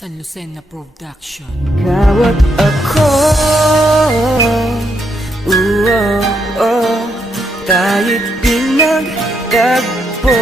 San Lucena Production. Ikaw at ako. Oo, oh, tayo'y pinagtagpo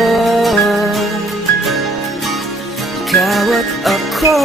Ikaw at ako.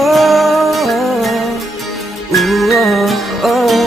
Oo, oh,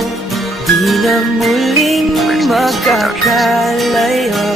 di na muling magkakalayo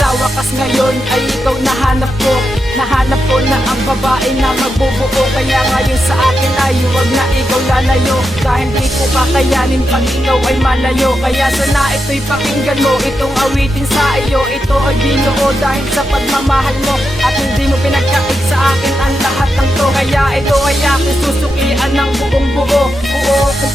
Sa wakas ngayon ay ikaw nahanap ko Nahanap ko na ang babae na magbubuo Kaya ngayon sa akin ay huwag na ikaw lalayo. Dahil di ko kakayanin pag ikaw ay malayo. Kaya sana ito'y pakinggan mo Itong awitin sa iyo. Ito ay binuo dahil sa pagmamahal mo. At hindi mo pinagkaig sa akin ang lahat ng to. Kaya ito ay aking susukian ng buong buo. Buo kung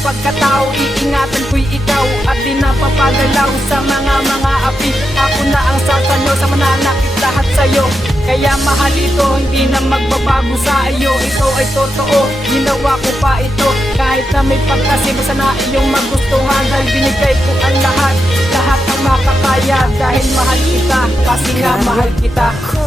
pagkatao iingatan ko'y ikaw. At di napapagalaw sa mga mga api. Ako na ang sasanyo sa mananakit lahat sa'yo kaya mahal ito, hindi na magbabago sa iyo. Ito ay totoo, ginawa ko pa ito. Kahit na may pagkasiba sana iyong magustuhan Dahil binigay ko ang lahat, lahat ng makakaya Dahil mahal kita, kasi nga mahal kita. Ko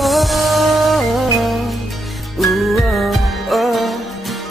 Oo, oh,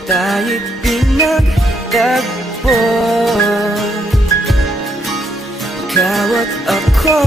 tayo'y pinagtagpo Ikaw at ako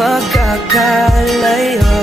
muling magkakalayo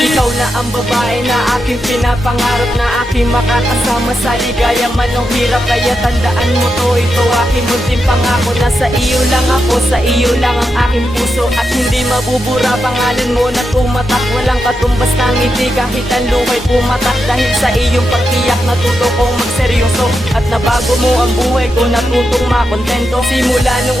Ikaw na ang babae na aking pinapangarap na aking makakasama sa ligaya man ng hirap Kaya tandaan mo to, ito aking munting pangako na sa iyo lang ako, sa iyo lang ang aking puso. At hindi mabubura pangalan mo na tumatak. Walang katumbas ng ngiti kahit ang luhay pumatak. Dahil sa iyong pagtiyak natuto kong magseryoso. At nabago mo ang buhay ko, natutong makontento. Simula nung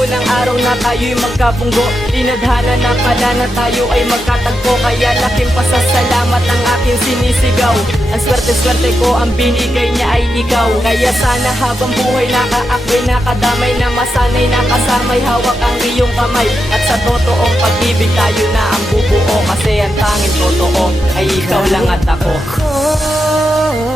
unang araw na tayo'y magkabunggo. Tinadhana na pala na tayo ay magkatagpo. Kaya laking pasasalamat ang aking sinisigaw. Ang swerte-swerte ko, ang binigay niya ay ikaw. Kaya sana habang buhay nakaakbay, nakadamay na masanay Nakasamay, hawak ang iyong kamay. At sa totoong pag-ibig tayo na ang bubuo Kasi ang tanging totoo ay ikaw lang at ako. Ko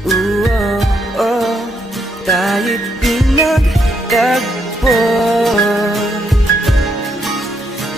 Oo, oh, tayo'y pinagtagpo.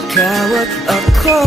Ikaw at ako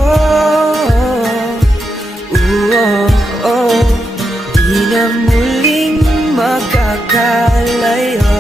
muling magkakalayo.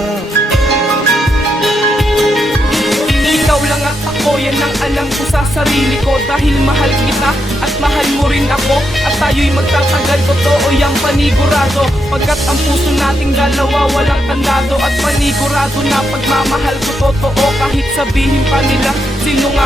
Ikaw lang at ako, yan ang alam ko sa sarili ko. Dahil mahal kita at mahal mo rin ako. At tayo'y magtatagal, totoo yung panigurado. Pagkat ang puso nating dalawa walang kandado At panigurado na pagmamahal ko totoo. Kahit sabihin pa nila sinungaling daw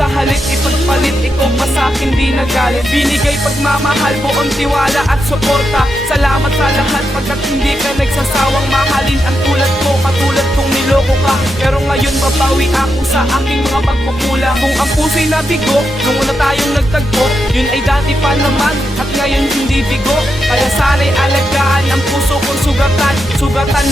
Sa halip ipagpalit, ikaw pa sa'kin di nagalit. Binigay pagmamahal, buong tiwala at suporta. Salamat sa lahat pagkat hindi ka nagsasawang mahalin Ang tulad ko, katulad kong niloko ka Pero ngayon babawi ako sa aking mga pagpupula Kung ang puso'y nabigo, nung una tayong nagtagpo Yun ay dati pa naman, at ngayon hindi bigo. Kaya sana'y alagaan ang puso kong sugatan Sugatan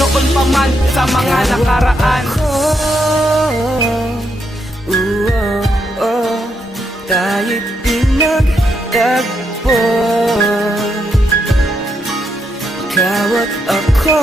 noon pa man sa mga nakaraan tayo'y pinagtagpo Ikaw at ako